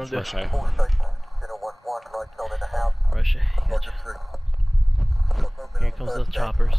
You want to Rush do? A. Rush it. Gotcha. Here comes the choppers.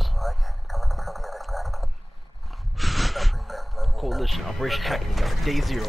Coalition Operation Hackney Yard. Day zero.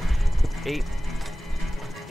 8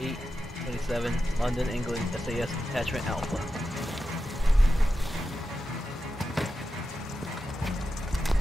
8 27 London, England, SAS Attachment Alpha.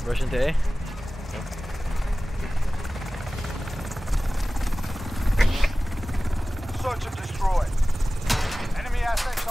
Rush into A. Search and destroy. Enemy assets ID. Plant the bomb and destroy those targets.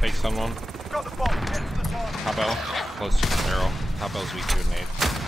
Take someone. Got the bomb. Top L. Close to the barrel. Top L's weak to a nade.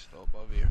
Still above you.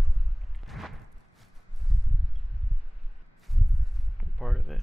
Part of it.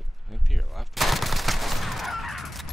I think to your left.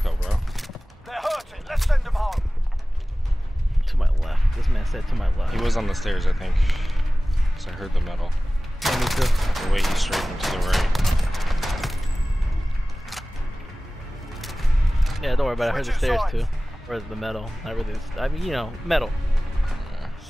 Go, bro. They're hurting. Let's send them home. To my left. This man said to my left. He was on the stairs, I think. Cause I heard the metal. Oh, me too. The way he's strafing to the right. Yeah, don't worry about it. I heard the stairs sides. too. Or the metal. Not really. I mean, you know, metal.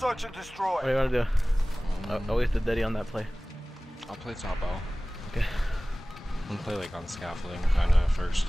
Search and destroy. What do you want to do? Um, always the daddy on that play. I'll play top L. Okay. I'm gonna play like on scaffolding kinda first.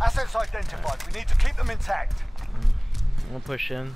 Assets identified. We need to keep them intact. I'm gonna push in.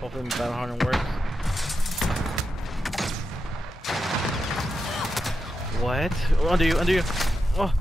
Hopefully my battle hardened works. What? Oh, under you, under you. Oh.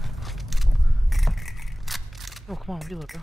Oh, come on, reload, bro.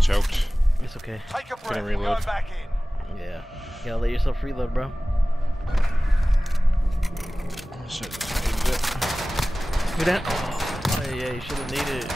Choked. It's okay. Take a breath. Gonna reload. going back in. Yeah. You gotta let yourself reload, bro. Oh, should've needed it. You didn't? Oh, yeah, you should have needed it.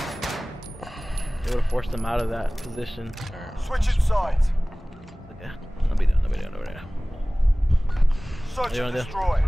It would have forced him out of that position. Alright. Switching sides. Okay. I'll be done, I'll be done over there. Search and wanna do? destroy.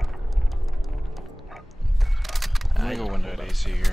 I'm gonna go window at AC here.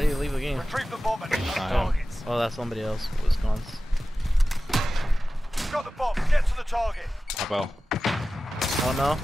Okay. Why did leave the game? Retrieve the bomb and hit those I am. targets. Oh, that's somebody else. Wisconsin. Got the bomb. Get to the target. Top L. Oh no.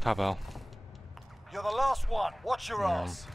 Top L. You're the last one. Watch your Yeah. ass.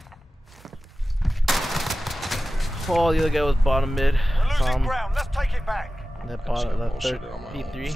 Oh, the other guy was bottom mid. We're losing Um, ground. Let's take it back. that bottom, that third P3.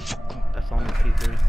That's on the P3.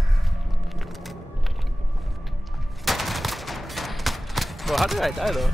Bro, how did I die though?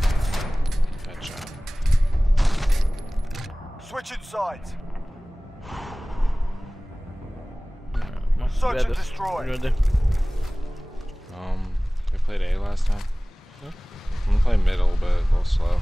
Headshot. Switching sides. No, Search and destroy. What do you wanna do? Um, we played A last time. Huh? I'm gonna play middle, but a little slow.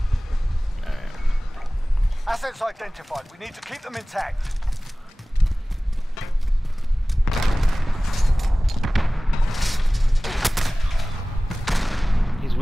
Assets identified. We need to keep them intact.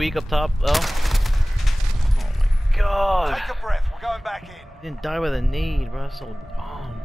Weak up top. Oh. Oh my god. Take a breath. We're going back in. Didn't die with a need, bro. That's so dumb.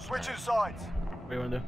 Switching sides. What do you wanna do?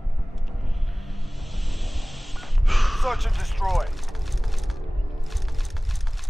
Search and destroy.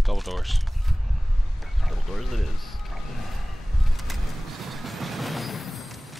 Double doors. Double doors it is.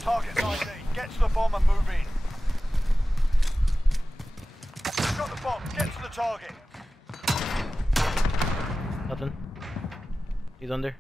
Target ID. Get to the bomb and move in. Got the bomb. Get to the target. Nothing. He's under.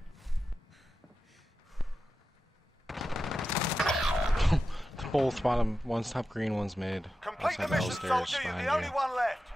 Both bottom, one's top green, one's mid. Complete the mission, soldier. You're the only you. one left.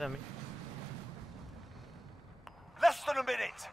That mean? Less than a minute.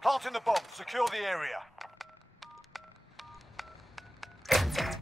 Planting the bomb. Secure the area.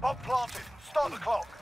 Bomb planted. Start the clock.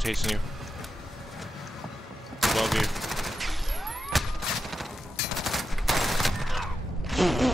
Chasing you. Above you.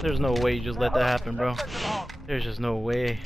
There's no way you just let that happen, bro. Set them hard. There's just no way.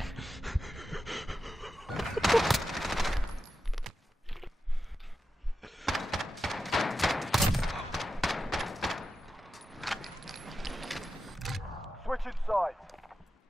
Switching sides.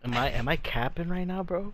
Am I am I capping right now, bro? Am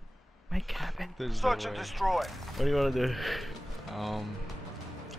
I capping? There's no Search and destroy. What do you want to do? Um,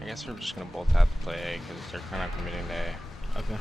I guess we're just gonna both have to play A because they're kind of committing to A. Okay.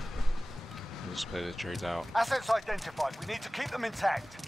We'll just play the trades out. Assets identified. We need to keep them intact.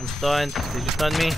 I'm stunned. Did you stun me?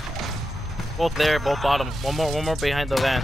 Both there, both bottom. One more, one more behind the van.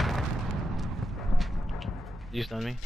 Did you stun me?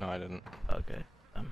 No, I didn't. Okay. Um.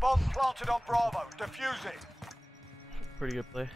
Bomb planted on Bravo. Defuse it. Pretty good play.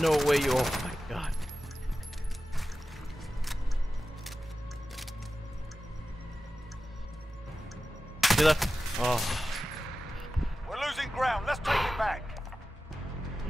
No way you. Oh my god. Left. Oh.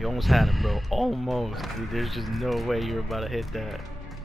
You almost had him, bro. Almost, dude. There's just no way you were about to hit that.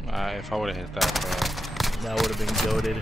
Uh, if I would have hit that, bro. That would have been goaded.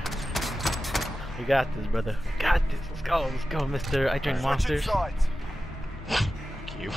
You got this, brother. You got this. Let's go. Let's go, Mister. I drink Switching monsters. What sides. Fuck you.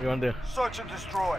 you wanna do? Search and destroy.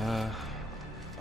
Uh,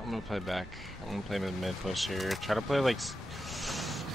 I'm gonna play back. I'm gonna play mid mid push here. Try to play like.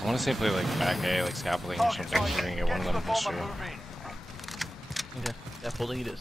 I want to say play like back A, like scaffolding or Target's something. So ID. we can get one Get of them the push bomb through. Okay. Scaffolding it is.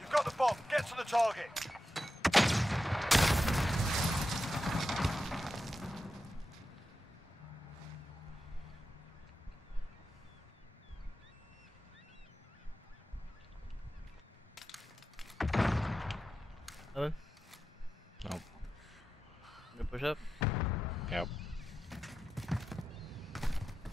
You've got the bomb. Get to the target. Nothing. Nope. Gonna push up. Yep.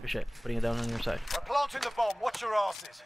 Push it. Putting it down on your side. We're planting the bomb. Watch your asses.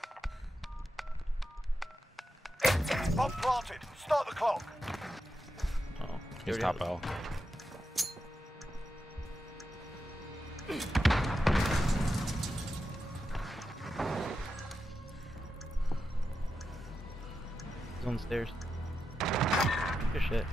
Bomb planted. Start the clock. Oh. He's you top L. He's on the stairs. Good shit.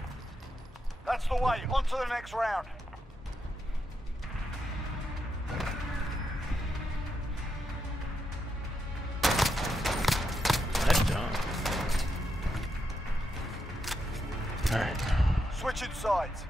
That's the way. On to the next round. Alright. Switching sides.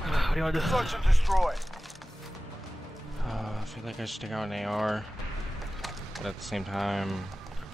what do you wanna do? Search and destroy. Uh, I feel like I should take out an AR. But at the same time,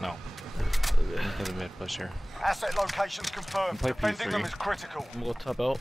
no. I'm gonna the mid push here. Asset locations confirmed. Play Defending them P3. is critical. I'm top out.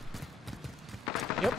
Yep.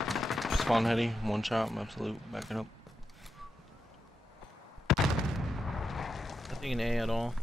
Spawn heady, one shot, absolute, back it up. Nothing in A at all.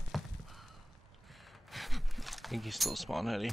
I think he's still spawn heady.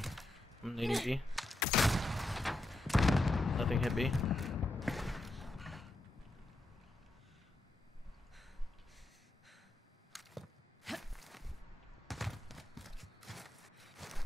I'm needing B. Nothing hit B.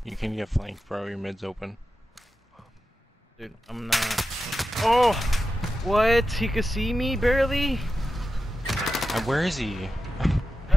You can get flanked, bro. Your mid's open. Dude, I'm not. Oh! What? He could see me barely? Uh, where is he?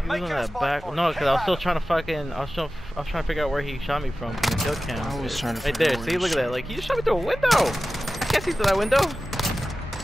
They're He was making on a that back. No, because I was still trying to fucking. I was still. I was trying to figure out where he shot me from from the kill cam. I was trying to Right there. See, look at that. Like he just shot me through a window. I can't see through that window.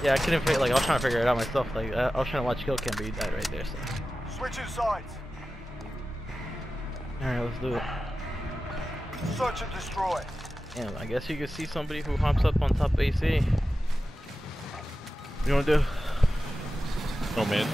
Yeah, I couldn't figure. Like I was trying to figure it out myself. Like I, I was trying to watch kill cam, but he died right there. So. Switching sides. All right, let's do it. Search and destroy. Damn, I guess you can see somebody who hops up on top AC. You wanna do? Go mid.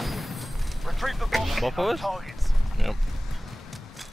Retrieve the bomb. and Both of us? Targets. Yep.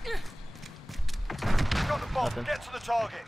You've got the bomb. Nothing. Get to the target.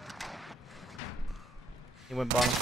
He went bottom.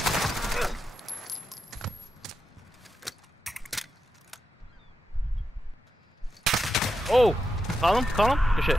Oh, call him, call him. Good shit.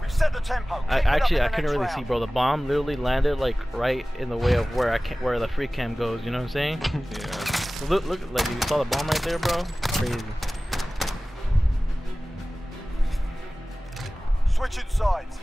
We've set the tempo. I Keep it actually I couldn't next really see, bro. The bomb literally landed like right in the way of where I can where the free cam goes. You know what I'm saying? Yeah. look, look, like you saw the bomb right there, bro. Crazy. Sides.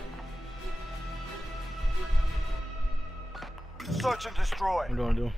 Search and destroy. What do you wanna do?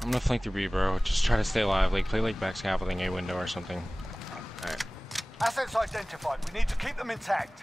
I'm gonna flank the B, bro. Just try to stay alive. Like play like back scaffolding A window or something. Alright. Assets identified. We need to keep them intact.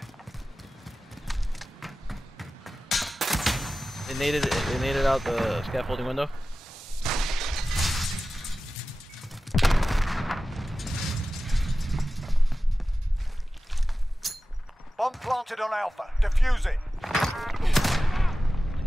They naded, they naded out the scaffolding window. Bomb planted on Alpha. Defuse it.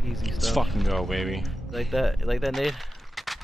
Easy Let's stuff. fucking go, baby. Like that, like that Nate?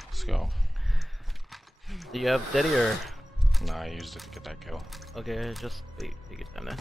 Let's go. Do you have Daddy or? Nah, I used it to get that kill. Okay, just wait, take it down then.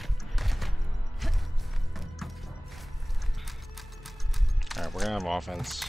Alright, we're gonna have offense.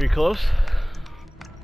Are you close?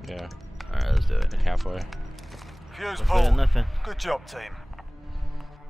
Yeah, Alright, let's do it. halfway. Fuse Let's do it, pulled. nothing. Good job, team.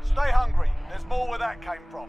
Stay hungry. There's more where that came from.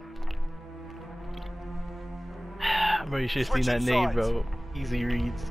Bro, you should have seen that Switching nade, sides. bro. Easy reads.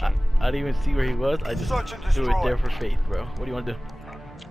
I, I didn't even see where he was. I just Search threw it there for faith, bro. What do you want to do?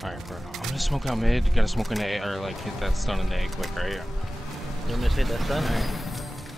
Alright, bro. I'm gonna smoke out mid. Gotta smoke an A, or like hit that stun in A quick, right? You want me to hit that stun? Alright.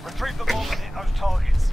Retrieve the bomb and hit those targets.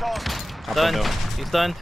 Bomb. Get to the target. Top Stunned. He's stunned.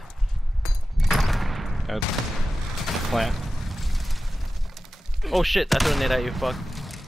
Dead. Plant. Oh shit, I threw a nade at you, fuck.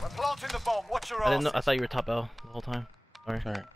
We're planting the bomb. Watch your I didn't know, I thought you were top L the whole time. Sorry. Alright.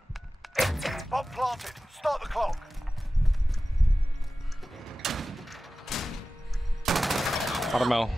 Bomb planted. Start the clock. Bottom L.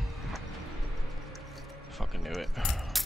Fucking knew it.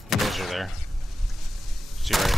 He knows you're there. See right.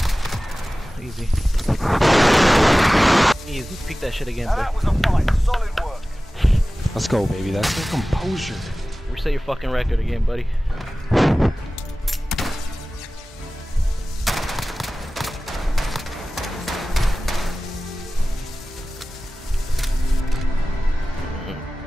Easy. Easy. Peek that shit again, that was a fight. Solid work. Let's go, baby. That's the composure. Reset your fucking record again, buddy.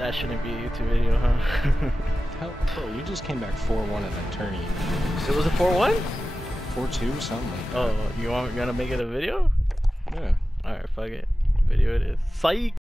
That shouldn't be a YouTube video, huh? Hell, bro, you just came back 4-1 and then turning. it was a 4-1? 4-2, something like that. Oh, you want me to make it a video? Yeah. Alright, fuck it. Video it is. Psych!